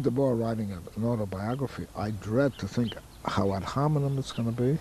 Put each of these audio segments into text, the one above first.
Debord writing an autobiography, I dread to think how ad hominem it's going to be,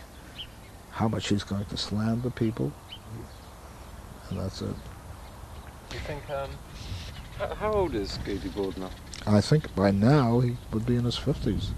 how much he's going to slander people, and that's it. Do you think, um, how, how old is Guy Debord? I think by now he would be in his 50s,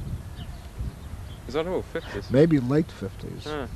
Is that all? 50s? maybe late 50s, Ah,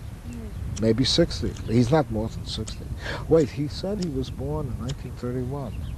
maybe 60. He's not more than 60. Wait, he said he was born in 1931.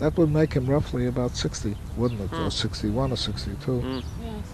That would make him roughly about 60, wouldn't it? Hmm. Or 61 or 62. mm. Yes.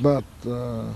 But, uh,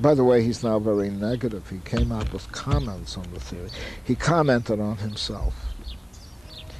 by the way, he's now very negative. He came out with comments on the theory. He commented on himself.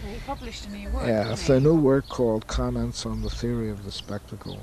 He published a new work. Yeah, didn't it's a new work called Comments on the Theory of the Spectacle,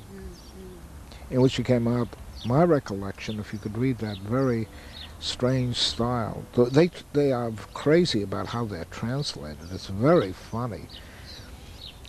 in which he came out, my recollection, if you could read that very strange style. They, they are crazy about how they're translated. It's very funny.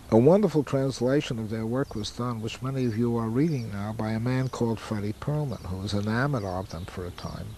A wonderful translation of their work was done, which many of you are reading now, by a man called Fredy Perlman, who was enamored of them for a time.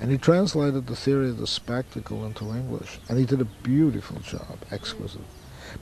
And he translated the theory of the spectacle into English, and he did a beautiful job, exquisite.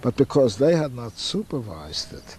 But because they had not supervised it,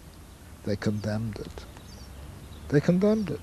they condemned it. They condemned it.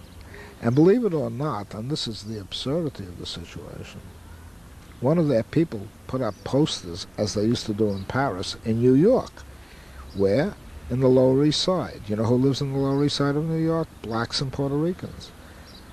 And believe it or not, and this is the absurdity of the situation, one of their people put up posters, as they used to do in Paris, in New York. Where? In the Lower East Side. You know who lives in the Lower East Side of New York? Blacks and Puerto Ricans.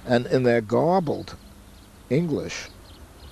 And in their garbled English,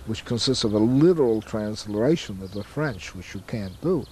which consists of a literal translation of the French, which you can't do,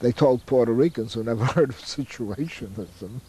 they told Puerto Ricans who never heard of situationism,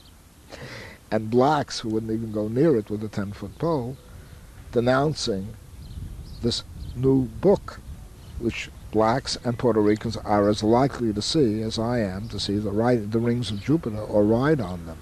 and blacks who wouldn't even go near it with a 10 foot pole, denouncing this new book, which blacks and Puerto Ricans are as likely to see as I am to see the, ride, the rings of Jupiter or ride on them.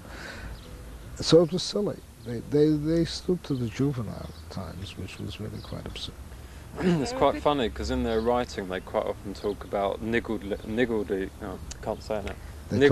So it was silly. They, they, they stood to the juvenile at times, which was really quite absurd. it's quite funny because in their writing they quite often talk about niggled, niggledy, no, can't say it. They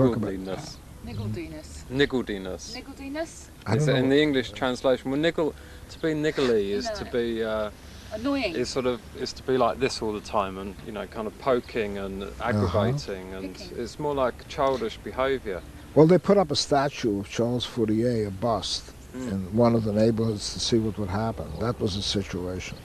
talk about. Nigglediness. Nigglediness. Nigglediness. Nigglediness? Is it in the English translation? Well, niggle, to be niggly is to be, uh, Annoying. is sort of, is to be like this all the time and, you know, kind of poking and Uh-huh. aggravating and Picking. it's more like childish behaviour. Well, they put up a statue of Charles Fourier, a bust, Mm. in one of the neighborhoods to see what would happen. That was the situation.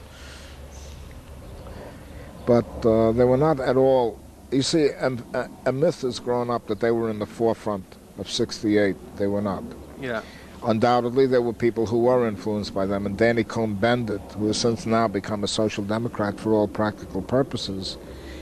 But uh, they were not at all. You see, a, a, a myth has grown up that they were in the forefront of 68. They were not. Yeah. Undoubtedly, there were people who were influenced by them, and Danny Cohn-Bendit, who has since now become a social democrat for all practical purposes,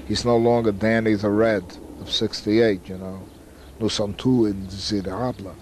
he's no longer Danny the Red of 68, you know. Nous sommes tous indésirables.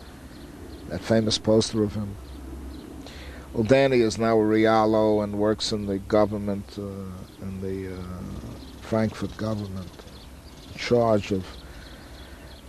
That famous poster of him. Well, Danny is now a Realo and works in the government, uh, in the uh, Frankfurt government, in charge of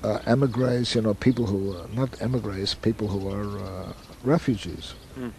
uh, emigres, you know, people who are not emigres, people who are uh, refugees. Mm.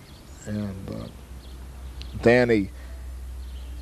And uh, Danny,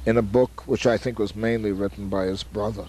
in a book which I think was mainly written by his brother,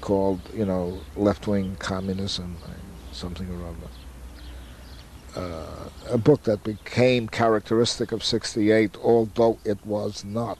called, you know, Left Wing Communism, uh, something or other. Uh, a book that became characteristic of 68, although it was not,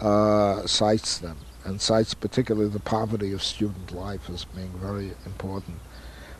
uh, cites them and cites particularly the poverty of student life as being very important.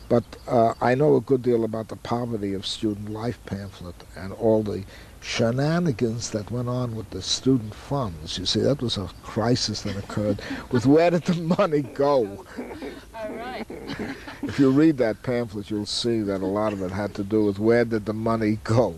But uh, I know a good deal about the poverty of student life pamphlet and all the shenanigans that went on with the student funds. You see, that was a crisis that occurred with where did the money go? Oh, right. If you read that pamphlet, you'll see that a lot of it had to do with where did the money go.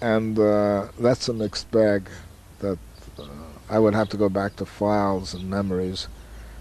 And uh, that's a mixed bag that uh, I would have to go back to files and memories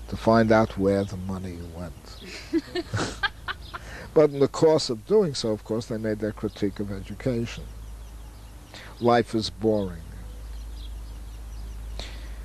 to find out where the money went. but in the course of doing so, of course, they made their critique of education. Life is boring.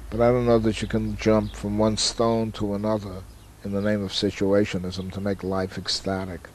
But I don't know that you can jump from one stone to another in the name of situationism to make life ecstatic.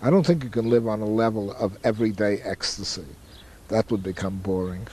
I don't think you can live on a level of everyday ecstasy. That would become boring.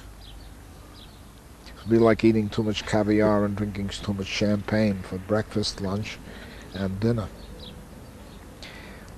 It would be like eating too much caviar and drinking too much champagne for breakfast, lunch, and dinner.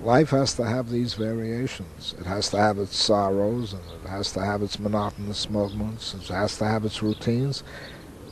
Life has to have these variations. It has to have its sorrows, and it has to have its monotonous moments. It has to have its routines.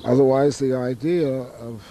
Otherwise, the idea of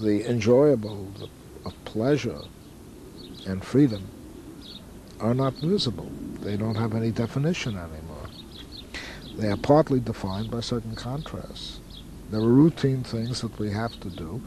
the enjoyable, the of pleasure and freedom are not visible. They don't have any definition anymore. They are partly defined by certain contrasts. There are routine things that we have to do,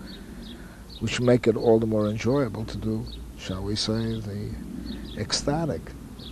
which make it all the more enjoyable to do, shall we say, the ecstatic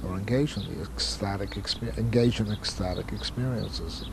or engage in the ecstatic engage in ecstatic experiences.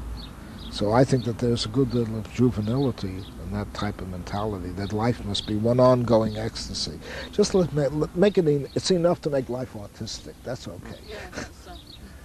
So I think that there's a good deal of juvenility in that type of mentality that life must be one ongoing ecstasy. Just let, let make it. En- it's enough to make life artistic. That's okay, Yeah, that's, uh,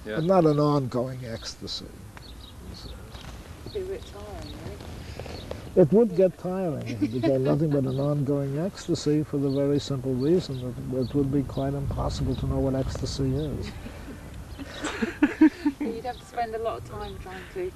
Yeah. but not an ongoing ecstasy. Be a bit tiring, really. It would get tiring if it became nothing but an ongoing ecstasy for the very simple reason that it would be quite impossible to know what ecstasy is. You'd have to spend a lot of time trying to.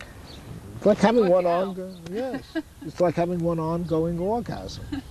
It's like having Work one it ongoing, yes. It's like having one ongoing orgasm.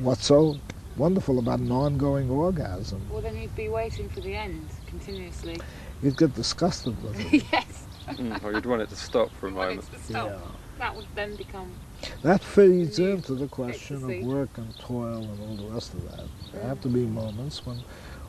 What's so wonderful about an ongoing orgasm? Well, then you'd be waiting for the end continuously. You'd get disgusted with it. yes. Mm, or you'd want it to stop for a you want it moment. to stop. That would then become. That feeds into the question ecstasy. of work and toil and all the rest of that. There have to be moments when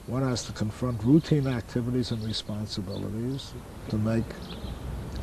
one has to confront routine activities and responsibilities to make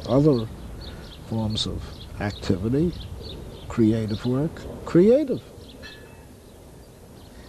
other forms of activity, creative work, creative.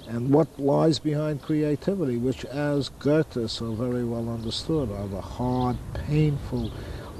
And what lies behind creativity, which, as Goethe so very well understood, are the hard, painful,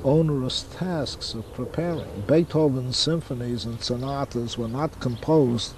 onerous tasks of preparing. Beethoven's symphonies and sonatas were not composed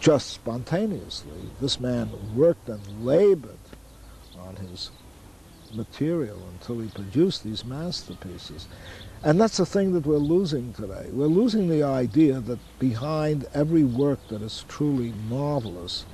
just spontaneously. This man worked and labored on his material until he produced these masterpieces. And that's the thing that we're losing today. We're losing the idea that behind every work that is truly marvelous,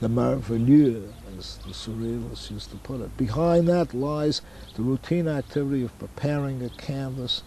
the merveilleux, as the surrealists used to put it, behind that lies the routine activity of preparing a canvas.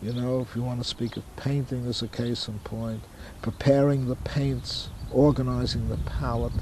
You know, if you want to speak of painting as a case in point, preparing the paints, organizing the palette,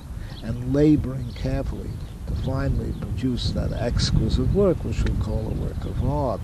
and laboring carefully to finally produce that exquisite work, which we call a work of art.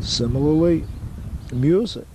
Similarly, music,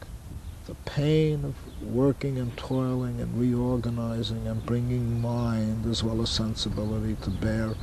the pain of working and toiling and reorganizing and bringing mind as well as sensibility to bear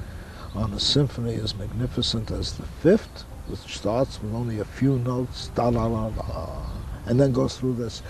on a symphony as magnificent as the fifth, which starts with only a few notes, da da da da, and then goes through this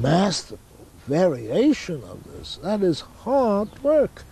masterful variation of this. That is hard work.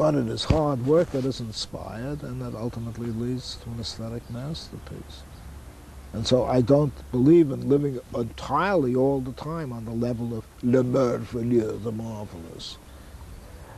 But it is hard work that is inspired and that ultimately leads to an aesthetic masterpiece. And so I don't believe in living entirely all the time on the level of le merveilleux, the marvelous,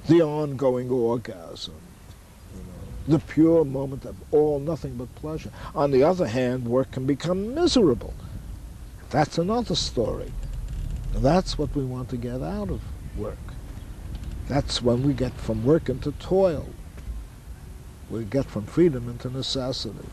the ongoing orgasm, the pure moment of all nothing but pleasure. On the other hand, work can become miserable. That's another story. That's what we want to get out of work. That's when we get from work into toil. We get from freedom into necessity.